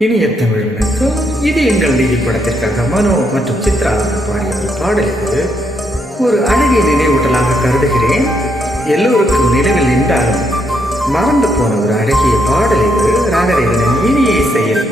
இனிய தமிழனுக்கு இது எங்கள் நீதி படத்திற்காக மனோ மற்றும் சித்ரா பாடிய ஒரு பாடல் இது ஒரு அழகிய நினைவூட்டலாக கருதுகிறேன். எல்லோருக்கும் நினைவில் நின்றாலும் மறந்து போன ஒரு அழகிய பாடல் இது. ராகதேவனின் இனிய செயல்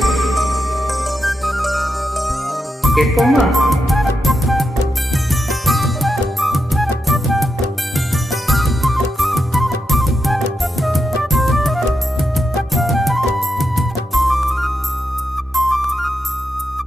கேட்போமா?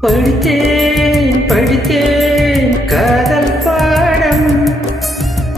படித்தேன் படித்தேன். காதல் பாடம்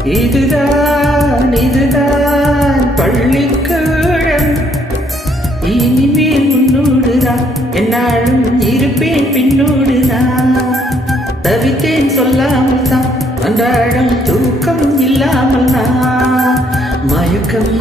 இதுதான் இதுதான். பள்ளிக்கூடம் இனிமேல் முன்னோடுதான். என்னாலும் இருப்பேன் பின்னோடுதான். தவித்தேன் சொல்லாமல் தான் அன்றாடம் தூக்கம் இல்லாமல் நான் மயக்கம்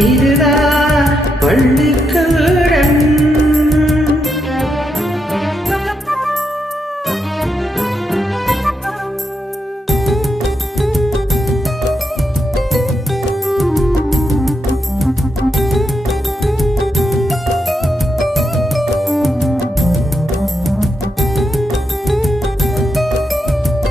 இதுதான் இதுதான்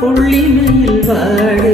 புள்ளிமையில் வாடுது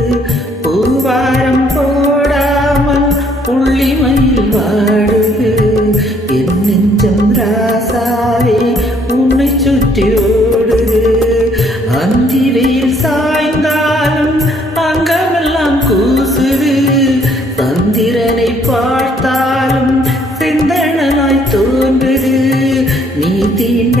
தீண்ட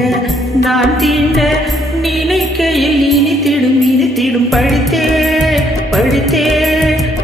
நான் தீண்ட நினைக்கையில் இனித்திடும் இனித்திடும் படித்தே படித்தே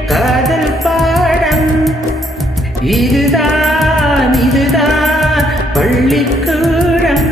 காதல் பாடம். இதுதான் இதுதான் பள்ளிக்கூடம்.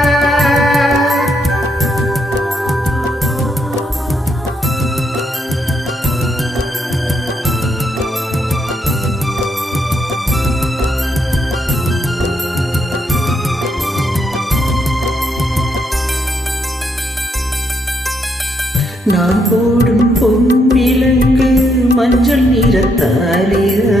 நான் போடும் பொன்விலங்கு மஞ்சள் நிறத்தாலியா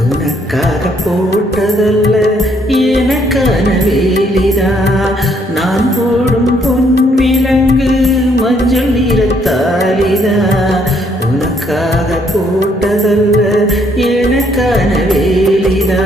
உனக்காக போட்டதல்ல எனக்கான வேலிதா நான் போடும் பொன்விலங்கு மஞ்சள் நிறத்தாலிதா உனக்காக போட்டதல்ல எனக்கான வேலிதா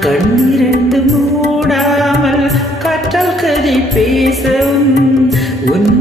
கண்ணிரண்டு மூடாமல் கற்றல் கதை பேசவும் உன்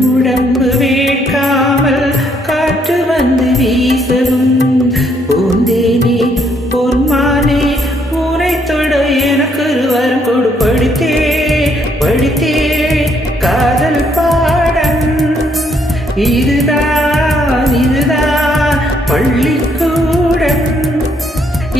இதுதான் இதுதான் பள்ளிக்கூடம்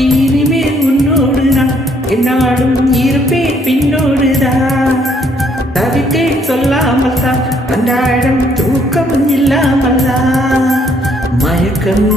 இனிமேல் உன்னோடு நான் என்னாலும் இருப்பேன் பின்னோடுதான் தவித்தேன் சொல்லாமல் தான் அன்றாடம் தூக்கம் இல்லாமல் தான் மயக்கம்